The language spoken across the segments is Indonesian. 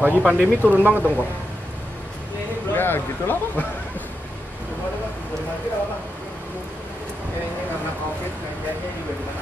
Lagi pandemi turun banget dong kok. Ya, gitulah. Kayaknya karena covid kerjanya juga di mana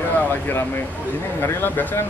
Ya, lagi rame. Ini ngeri lah biasa kan.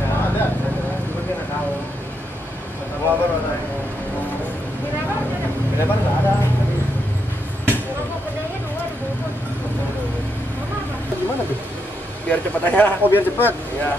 ada, cuma dia nggak tahu. Gua baru nanya. Kenapa nggak ada? Gimana tuh? Biar cepet aja. Oh biar cepet. Iya.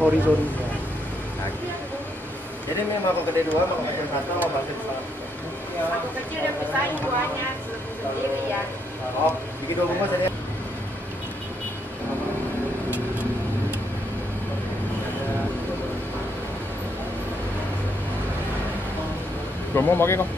Sorry sorry. Jadi ini mau gede dua, mau kecil satu, mau basket satu. Aku kecil udah pisahin duanya sendiri ya. Oh, bikin dua bungkus aja. Mau pakai kok.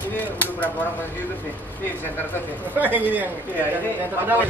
Ini udah berapa orang masuk YouTube nih? Ini center touch ya. yang ini yang Iya, ini Center padahal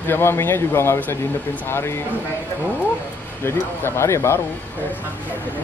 dia maminya juga nggak bisa diindepin sehari. Oh, jadi tiap hari ya baru.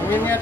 Mungkin ya.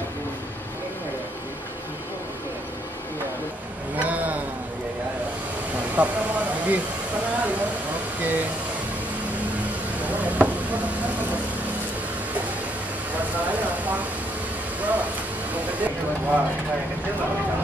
Nah, mantap. Lagi. Oke. Wah, kayak kecil nggak bisa.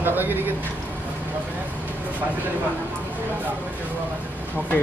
Angkat lagi dikit. Pasti terima. Oke.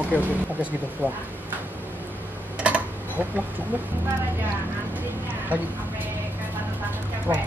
Oke oke. Oke segitu. Wah. Oh, lah cukup. Lagi. Wah.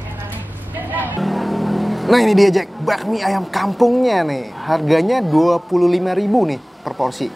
Nah ini dia Jack, bakmi ayam kampungnya nih. Harganya 25.000 nih per porsi.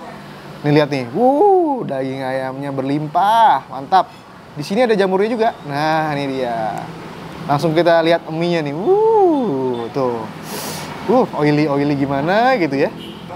Nih lihat nih, wuh daging ayamnya berlimpah, mantap. Di sini ada jamurnya juga. Nah ini dia. Langsung kita lihat mie-nya nih, wuh tuh. Uh, oily oily gimana gitu ya.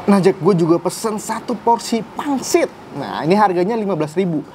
Nah Jack, gue juga pesen satu porsi pangsit. Nah ini harganya 15.000.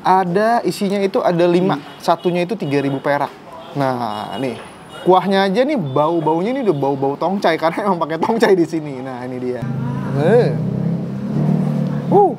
Ada isinya itu ada 5, satunya itu 3.000 perak. Nah nih, kuahnya aja nih bau-baunya nih udah bau-bau tongcai karena emang pakai tongcai di sini. Nah, ini dia. Eh. Uh.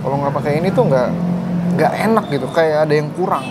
Kalau nggak pakai ini tuh nggak nggak enak gitu, kayak ada yang kurang.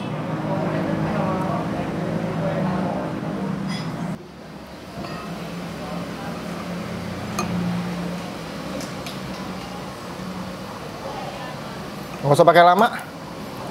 Nggak usah pakai lama.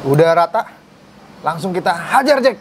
Udah rata. Langsung kita hajar, Jack.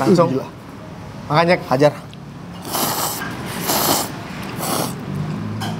Langsung. Makan, Jack. Hajar.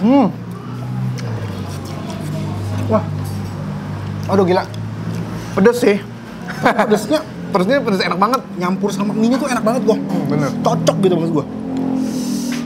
Hmm. Wah. Aduh gila. Pedes sih. Pedesnya pedesnya pedes enak banget. Nyampur sama mie tuh enak banget kok. bener. Cocok gitu maksud gua.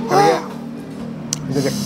Kali ya. Bisa, Jack.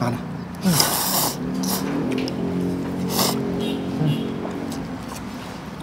Mana?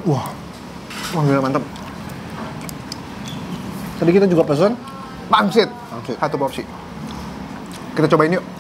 Wah. Wah, gila mantap. Tadi kita juga pesen Pangsit. Pangsit. Satu porsi. Kita cobain yuk.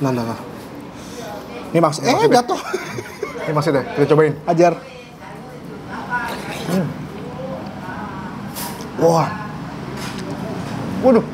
Nah, nah, nah. Ini maksud eh Maksudnya? jatuh. Ini pangsit ya. Kita cobain. Ajar. Hmm. Wah, Waduh.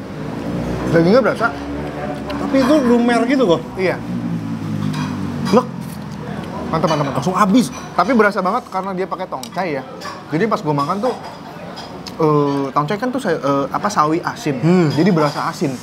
Dagingnya berasa. tapi itu lumer gitu kok. Iya. Lek, Mantap, mantap, mantap. langsung habis. Tapi berasa banget karena dia pakai tongcai ya. Jadi pas gue makan tuh eh tongcai kan tuh eh, apa sawi asin. Hmm. Jadi berasa asin.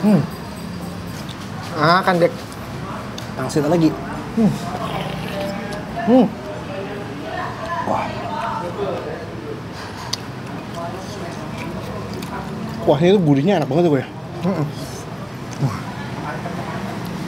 Hmm. Ah, kan Dek. Pangsit lagi. Hmm. Wah. Kuahnya itu gurihnya enak banget tuh gue.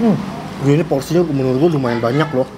Hmm. Ini porsinya menurut gue lumayan banyak loh.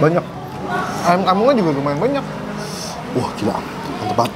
Banyak. Ayam kampungnya juga lumayan banyak. Wah gila, mantep banget.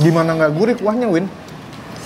Gimana nggak gurih kuahnya, Win?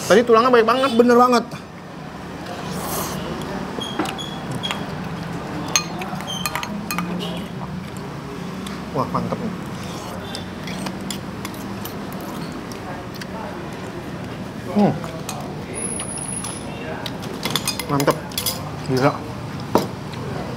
Tadi tulangnya baik banget. Bener banget. Wah, mantep nih. Hmm. Mantep. Gila.